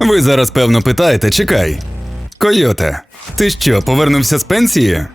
Ви зараз певно питаєте, чекай. Койоте, ти що, повернувся з пенсії?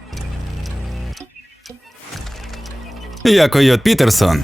Я Койот Пітерсон.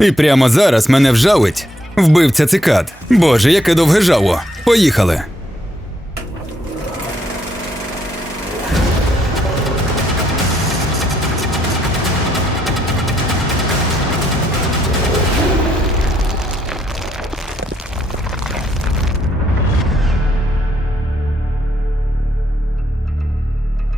І прямо зараз мене вжалить вбивця цикад. Боже, яке довге жало. Поїхали.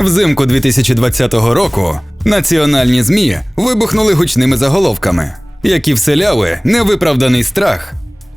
Взимку 2020 року національні ЗМІ вибухнули гучними заголовками, які вселяли невиправданий страх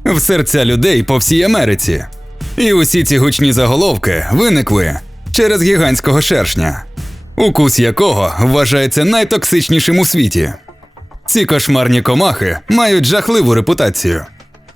в серця людей по всій Америці. І усі ці гучні заголовки виникли через гігантського шершня, укус якого вважається найтоксичнішим у світі. Ці кошмарні комахи мають жахливу репутацію.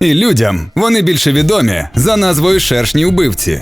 І людям вони більше відомі за назвою шершні вбивці.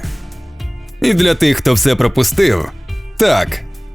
І для тих, хто все пропустив, так,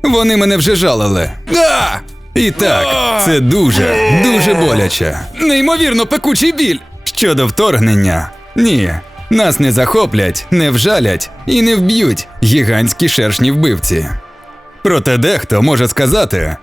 вони мене вже жалили. Да! І так, це дуже, дуже боляче. Неймовірно пекучий біль. Щодо вторгнення, ні, нас не захоплять, не вжалять і не вб'ють гігантські шершні вбивці. Проте дехто може сказати,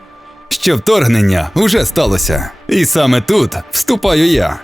що вторгнення уже сталося. І саме тут вступаю я.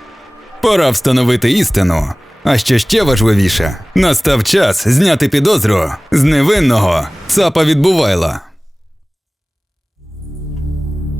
Пора встановити істину. А що ще важливіше, настав час зняти підозру з невинного цапа відбувайла.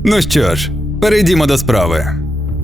Ну що ж, перейдімо до справи.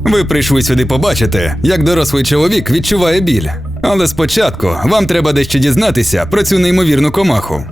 Ви прийшли сюди побачити, як дорослий чоловік відчуває біль. Але спочатку вам треба дещо дізнатися про цю неймовірну комаху.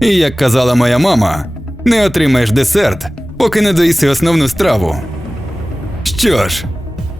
І як казала моя мама, не отримаєш десерт, поки не доїси основну страву. Що ж,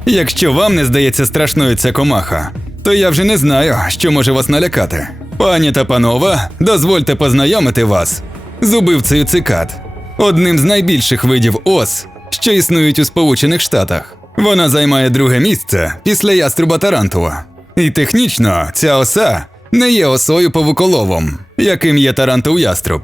якщо вам не здається страшною ця комаха, то я вже не знаю, що може вас налякати. Пані та панова, дозвольте познайомити вас з убивцею цикад, одним з найбільших видів ос, що існують у Сполучених Штатах. Вона займає друге місце після яструба Тарантула. І технічно ця оса не є осою повуколовом, яким є тарантул яструб.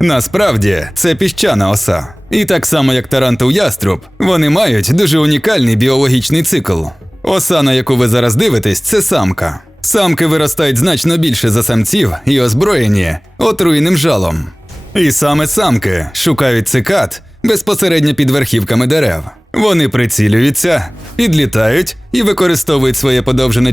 Насправді це піщана оса. І так само як тарантул яструб, вони мають дуже унікальний біологічний цикл. Оса, на яку ви зараз дивитесь, це самка. Самки виростають значно більше за самців і озброєні отруєним жалом. І саме самки шукають цикад безпосередньо під верхівками дерев. Вони прицілюються, підлітають і використовують своє подовжене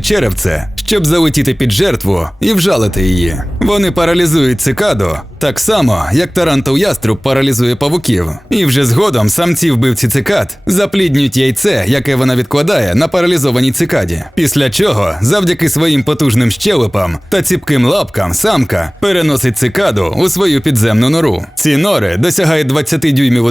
черевце, щоб залетіти під жертву і вжалити її. Вони паралізують цикаду так само, як тарантов яструб паралізує павуків. І вже згодом самці вбивці цикад запліднюють яйце, яке вона відкладає на паралізованій цикаді. Після чого, завдяки своїм потужним щелепам та ціпким лапкам, самка переносить цикаду у свою підземну нору. Ці нори досягають 20 дюймів у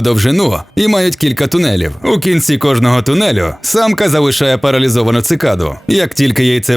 довжину і мають кілька тунелів. У кінці кожного тунелю самка залишає паралізовану цикаду. Як тільки яйце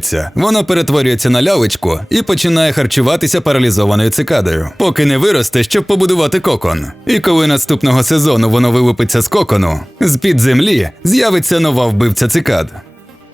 вилуплюється, воно перетворюється на лялечку і починає харчуватися паралізованою цикадою, поки не виросте, щоб побудувати кокон. І коли наступного сезону воно вилупиться з кокону, з під землі з'явиться нова вбивця цикад.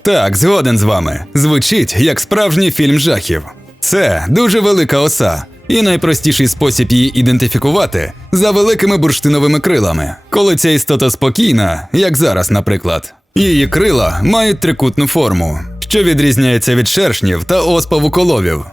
Так, згоден з вами. Звучить як справжній фільм жахів. Це дуже велика оса, і найпростіший спосіб її ідентифікувати за великими бурштиновими крилами. Коли ця істота спокійна, як зараз, наприклад, її крила мають трикутну форму, що відрізняється від шершнів та ос павуколовів.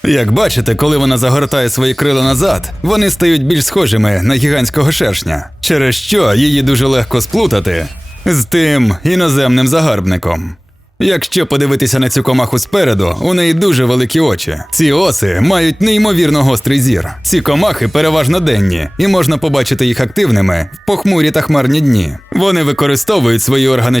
Як бачите, коли вона загортає свої крила назад, вони стають більш схожими на гігантського шершня, через що її дуже легко сплутати з тим іноземним загарбником. Якщо подивитися на цю комаху спереду, у неї дуже великі очі. Ці оси мають неймовірно гострий зір. Ці комахи переважно денні, і можна побачити їх активними в похмурі та хмарні дні. Вони використовують свої органи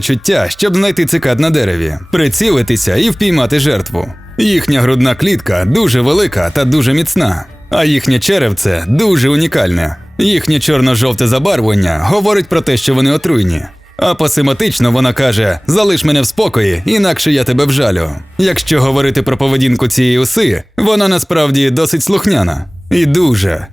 чуття, щоб знайти цикад на дереві, прицілитися і впіймати жертву. Їхня грудна клітка дуже велика та дуже міцна, а їхнє черевце дуже унікальне. Їхнє чорно-жовте забарвлення говорить про те, що вони отруйні. А посематично вона каже: залиш мене в спокої, інакше я тебе вжалю. Якщо говорити про поведінку цієї оси, вона насправді досить слухняна і дуже,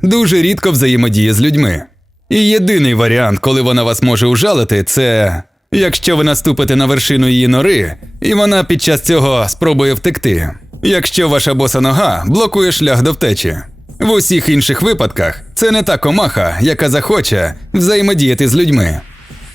дуже рідко взаємодіє з людьми. І єдиний варіант, коли вона вас може ужалити, це якщо ви наступите на вершину її нори, і вона під час цього спробує втекти. Якщо ваша боса нога блокує шлях до втечі. В усіх інших випадках це не та комаха, яка захоче взаємодіяти з людьми.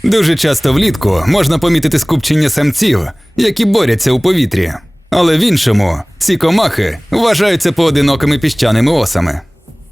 Дуже часто влітку можна помітити скупчення самців, які борються у повітрі. Але в іншому ці комахи вважаються поодинокими піщаними осами.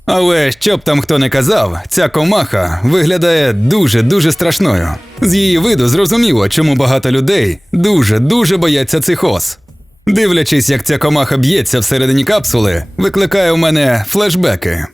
Але що б там хто не казав, ця комаха виглядає дуже-дуже страшною. З її виду зрозуміло, чому багато людей дуже-дуже бояться цих ос. Дивлячись, як ця комаха б'ється всередині капсули, викликає у мене флешбеки.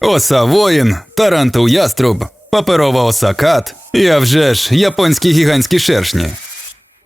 Оса воїн, тарантул яструб, паперова оса кат і а вже ж японські гігантські шершні.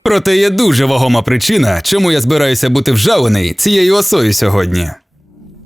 Проте є дуже вагома причина, чому я збираюся бути вжалений цією осою сьогодні.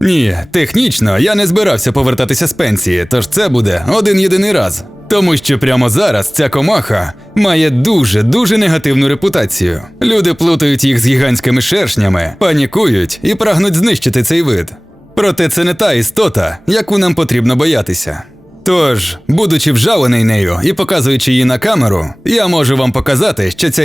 Ні, технічно я не збирався повертатися з пенсії, тож це буде один єдиний раз. Тому що прямо зараз ця комаха має дуже дуже негативну репутацію. Люди плутають їх з гігантськими шершнями, панікують і прагнуть знищити цей вид. Проте це не та істота, яку нам потрібно боятися. Тож, будучи вжалений нею і показуючи її на камеру, я можу вам показати, що ця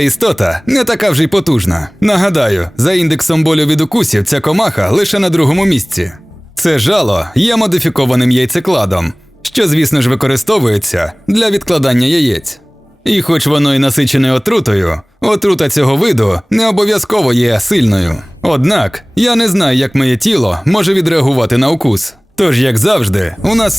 істота не така вже й потужна. Нагадаю, за індексом болю від укусів ця комаха лише на другому місці. Це жало є модифікованим яйцекладом, що, звісно ж, використовується для відкладання яєць. І хоч воно і насичене отрутою, отрута цього виду не обов'язково є сильною. Однак я не знаю, як моє тіло може відреагувати на укус. Тож, як завжди, у нас з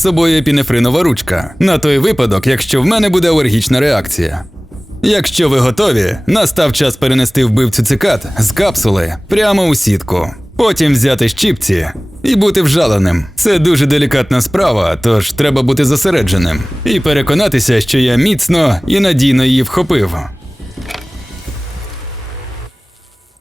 собою епінефринова ручка на той випадок, якщо в мене буде алергічна реакція. Якщо ви готові, настав час перенести вбивцю цикад з капсули прямо у сітку. Потім взяти щіпці і бути вжаленим. Це дуже делікатна справа, тож треба бути зосередженим і переконатися, що я міцно і надійно її вхопив.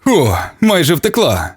О, майже втекла.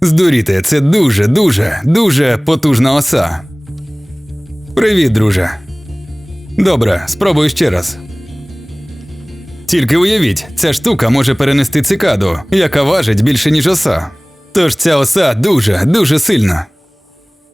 Здуріти, це дуже, дуже, дуже потужна оса. Привіт, друже. Добре, спробую ще раз. Тільки уявіть, ця штука може перенести цикаду, яка важить більше, ніж оса. Тож ця оса дуже, дуже сильна.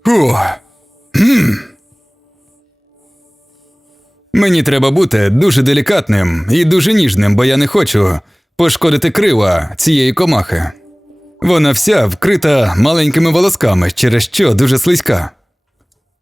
О. Хм. Мені треба бути дуже делікатним і дуже ніжним, бо я не хочу пошкодити крила цієї комахи. Вона вся вкрита маленькими волосками, через що дуже слизька.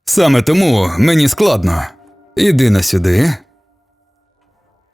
Саме тому мені складно. Іди на сюди.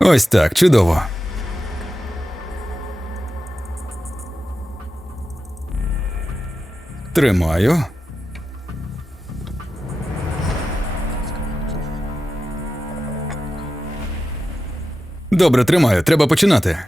Ось так, чудово. Тримаю. Добре, тримаю. Треба починати.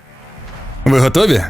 Ви готові?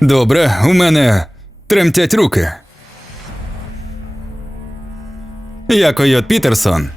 Добре, у мене тремтять руки. Я Койот Пітерсон.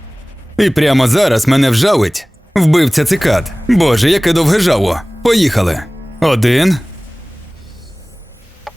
І прямо зараз мене вжалить вбивця цикад. Боже, яке довге жало. Поїхали. Один.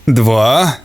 Два.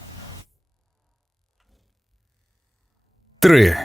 Три.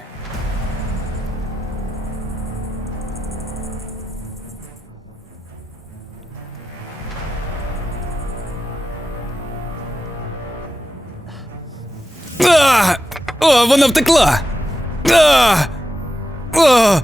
А! О, вона втекла! А! О!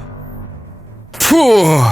Фу!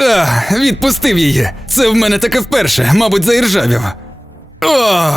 А, відпустив її. Це в мене таке вперше, мабуть, заіржавів. О!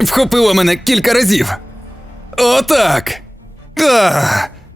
Вхопило мене кілька разів. Отак.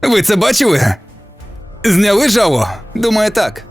Ви це бачили? Зняли жало? Думаю, так.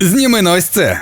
Зніми на ось це.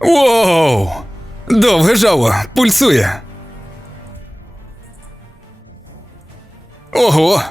Воу! Довге жало, пульсує. Ого.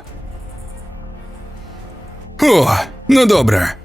О, ну добре.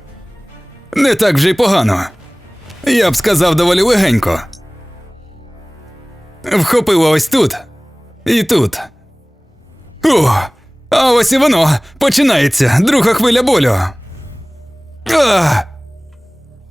Не так вже й погано. Я б сказав доволі легенько. Вхопило ось тут. І тут. О, а ось і воно починається. Друга хвиля болю. А!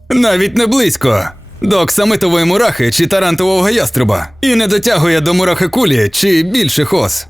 Навіть не близько. До оксамитової мурахи чи тарантового яструба. І не дотягує до мурахи кулі чи більших ос.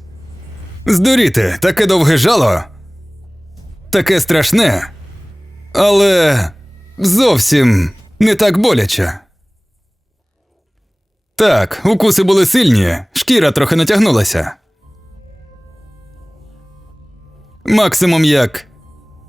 Здуріти, таке довге жало. Таке страшне. Але зовсім не так боляче. Так, укуси були сильні, шкіра трохи натягнулася. Максимум як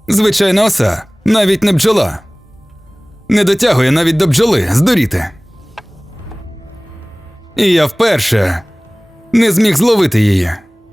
звичайна оса, навіть не бджола. Не дотягує навіть до бджоли, здуріти. І я вперше не зміг зловити її.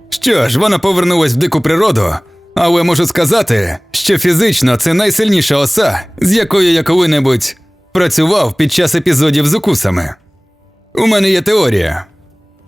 Що ж, вона повернулась в дику природу, але можу сказати, що фізично це найсильніша оса, з якою я коли-небудь працював під час епізодів з укусами. У мене є теорія.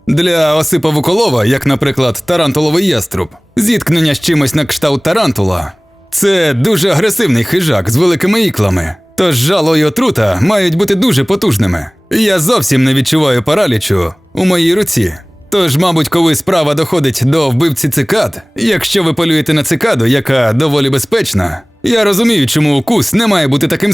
Для оси павуколова, як, наприклад, тарантуловий яструб, зіткнення з чимось на кшталт тарантула це дуже агресивний хижак з великими іклами. Тож жало й отрута мають бути дуже потужними. Я зовсім не відчуваю паралічу у моїй руці. Тож, мабуть, коли справа доходить до вбивці цикад, якщо ви полюєте на цикаду, яка доволі безпечна, я розумію, чому укус не має бути таким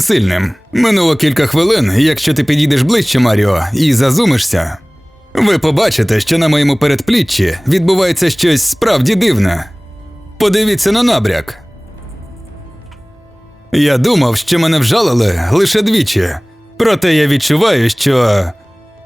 сильним. Минуло кілька хвилин, якщо ти підійдеш ближче, Маріо, і зазумишся, ви побачите, що на моєму передпліччі відбувається щось справді дивне. Подивіться на набряк. Я думав, що мене вжалили лише двічі. Проте я відчуваю, що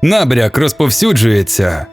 набряк розповсюджується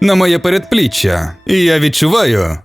на моє передпліччя, і я відчуваю,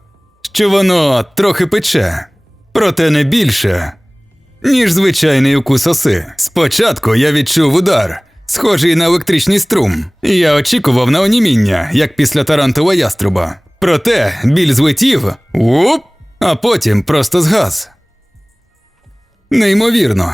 що воно трохи пече, проте не більше, ніж звичайний укус оси. Спочатку я відчув удар, схожий на електричний струм, і я очікував на оніміння, як після тарантова яструба. Проте біль злетів, уп, а потім просто згас. Неймовірно.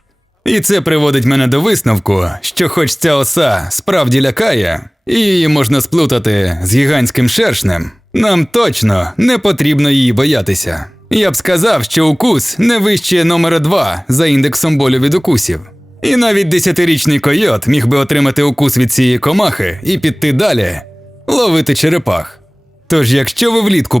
І це приводить мене до висновку, що хоч ця оса справді лякає, і її можна сплутати з гігантським шершнем, нам точно не потрібно її боятися. Я б сказав, що укус не вище номера 2 за індексом болю від укусів. І навіть десятирічний койот міг би отримати укус від цієї комахи і піти далі, ловити черепах. Тож, якщо ви влітку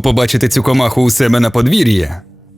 побачите цю комаху у себе на подвір'ї,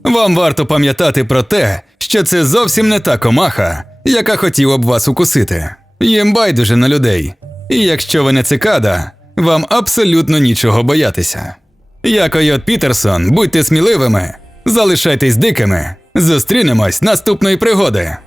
вам варто пам'ятати про те, що це зовсім не та комаха, яка хотіла б вас укусити. Їм байдуже на людей. І якщо ви не цикада, вам абсолютно нічого боятися. Я Койот Пітерсон, будьте сміливими, залишайтесь дикими, зустрінемось наступної пригоди.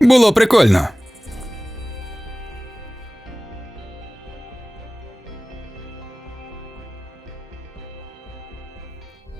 Було прикольно.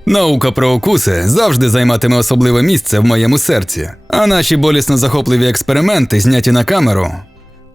Наука про укуси завжди займатиме особливе місце в моєму серці, а наші болісно захопливі експерименти, зняті на камеру,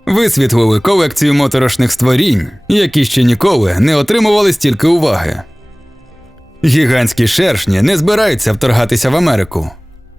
висвітлили колекцію моторошних створінь, які ще ніколи не отримували стільки уваги. Гігантські шершні не збираються вторгатися в Америку.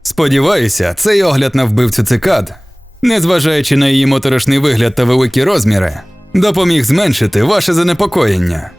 Сподіваюся, цей огляд на вбивцю цикад, незважаючи на її моторошний вигляд та великі розміри, допоміг зменшити ваше занепокоєння.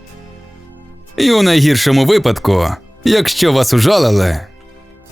І у найгіршому випадку, якщо вас ужалили,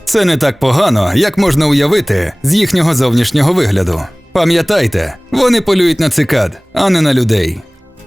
це не так погано, як можна уявити з їхнього зовнішнього вигляду. Пам'ятайте, вони полюють на цикад, а не на людей.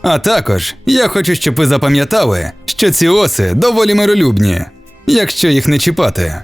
А також я хочу, щоб ви запам'ятали, що ці оси доволі миролюбні, якщо їх не чіпати.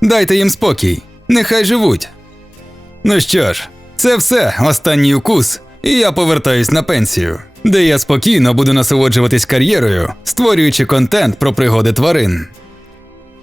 Дайте їм спокій, нехай живуть. Ну що ж, це все, останній укус, і я повертаюсь на пенсію, де я спокійно буду насолоджуватись кар'єрою, створюючи контент про пригоди тварин.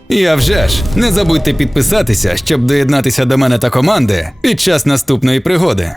І а вже ж, не забудьте підписатися, щоб доєднатися до мене та команди під час наступної пригоди.